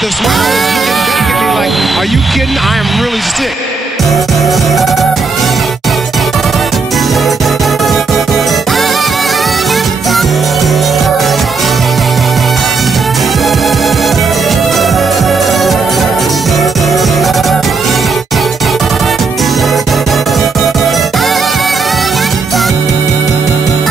But the smile looking back at me like, are you kidding? I am really sick.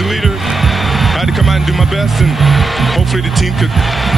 A leader, I had to come out and do my best, and hopefully the team could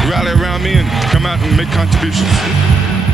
rally around me and come out and make contributions.